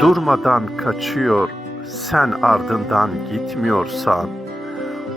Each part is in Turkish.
durmadan kaçıyor, sen ardından gitmiyorsan,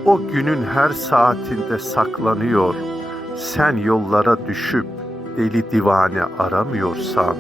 o günün her saatinde saklanıyor, sen yollara düşüp deli divane aramıyorsan,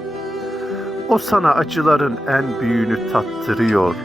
o sana acıların en büyüğünü tattırıyor,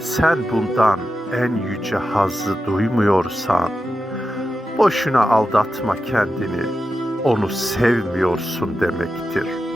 sen bundan en yüce hazzı duymuyorsan, boşuna aldatma kendini, onu sevmiyorsun demektir.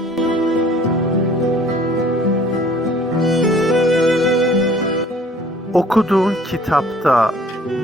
Okuduğun kitapta,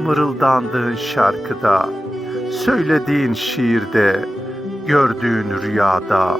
mırıldandığın şarkıda, söylediğin şiirde, gördüğün rüyada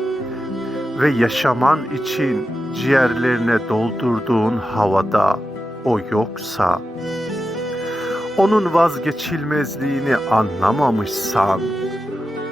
ve yaşaman için ciğerlerine doldurduğun havada o yoksa, onun vazgeçilmezliğini anlamamışsan,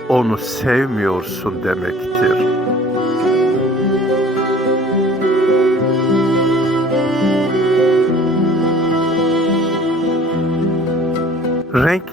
onu sevmiyorsun demektir.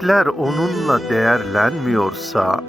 Renkler onunla değerlenmiyorsa,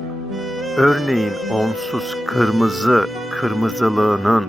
örneğin onsuz kırmızı kırmızılığının,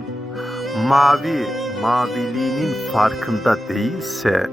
mavi maviliğinin farkında değilse,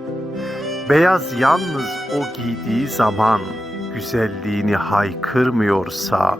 beyaz yalnız o giydiği zaman güzelliğini haykırmıyorsa,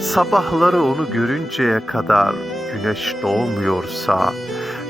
sabahları onu görünceye kadar güneş doğmuyorsa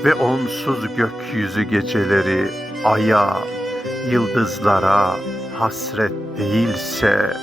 ve onsuz gökyüzü geceleri aya, yıldızlara hasret değilse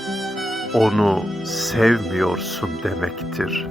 onu sevmiyorsun demektir.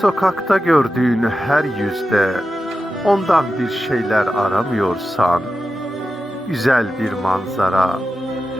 Sokakta gördüğün her yüzde ondan bir şeyler aramıyorsan, güzel bir manzara,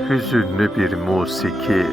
hüzünlü bir musiki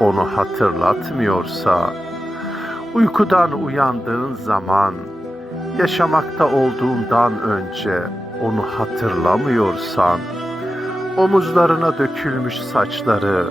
onu hatırlatmıyorsa, uykudan uyandığın zaman, yaşamakta olduğundan önce onu hatırlamıyorsan, omuzlarına dökülmüş saçları,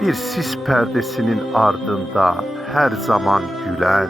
bir sis perdesinin ardında her zaman gülen,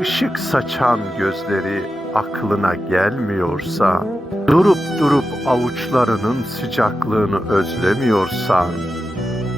ışık saçan gözleri aklına gelmiyorsa, durup durup avuçlarının sıcaklığını özlemiyorsan,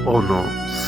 onu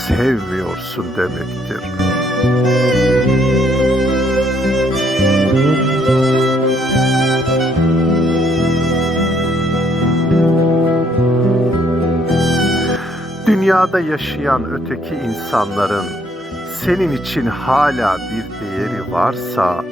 sevmiyorsun demektir. Dünyada yaşayan öteki insanların senin için hala bir değeri varsa,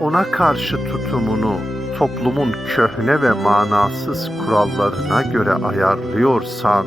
ona karşı tutumunu toplumun köhne ve manasız kurallarına göre ayarlıyorsan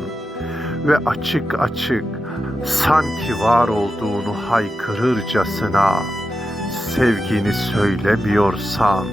ve açık açık sanki var olduğunu haykırırcasına sevgini söylemiyorsan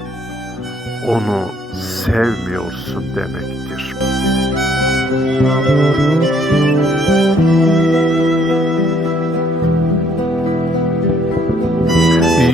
onu sevmiyorsun demektir.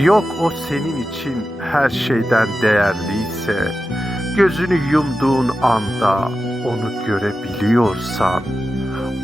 Yok o senin için her şeyden değerliyse, gözünü yumduğun anda onu görebiliyorsan,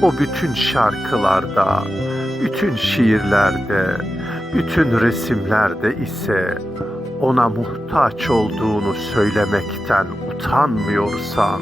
o bütün şarkılarda, bütün şiirlerde, bütün resimlerde ise ona muhtaç olduğunu söylemekten utanmıyorsan,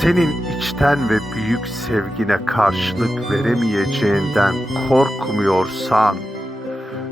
senin içten ve büyük sevgine karşılık veremeyeceğinden korkmuyorsan,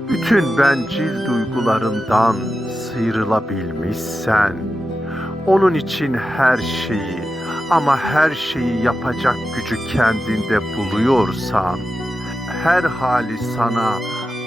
bütün bencil duygularından sıyrılabilmişsen, onun için her şeyi ama her şeyi yapacak gücü kendinde buluyorsan, her hali sana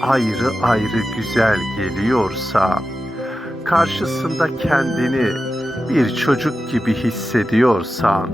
ayrı ayrı güzel geliyorsa, karşısında kendini bir çocuk gibi hissediyorsan,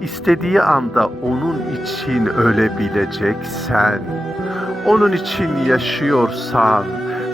istediği anda onun için ölebileceksen, onun için yaşıyorsan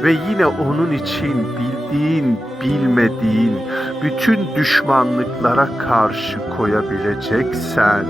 ve yine onun için bildiğin, bilmediğin bütün düşmanlıklara karşı koyabileceksen,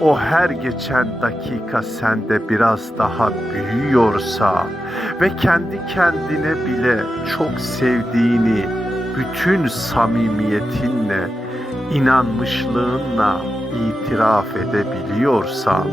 o her geçen dakika sende biraz daha büyüyorsa ve kendi kendine bile çok sevdiğini bütün samimiyetinle, inanmışlığınla itiraf edebiliyorsan,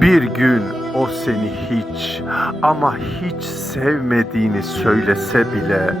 bir gün o seni hiç ama hiç sevmediğini söylese bile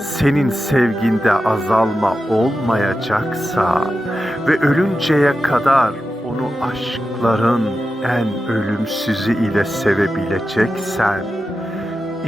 senin sevginde azalma olmayacaksa ve ölünceye kadar onu aşkların en ölümsüzü ile sevebileceksen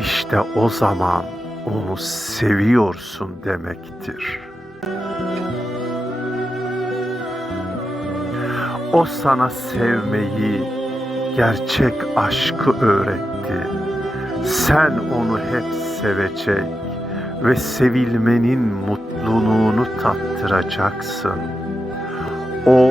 işte o zaman onu seviyorsun demektir. O sana sevmeyi, gerçek aşkı öğretti. Sen onu hep sevecek ve sevilmenin mutluluğunu tattıracaksın. O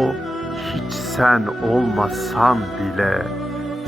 hiç sen olmasan bile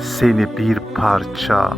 seni bir parça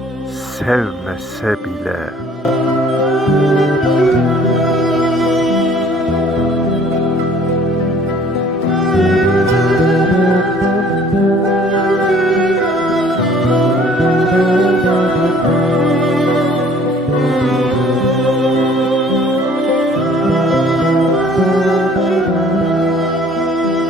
sevmese bile.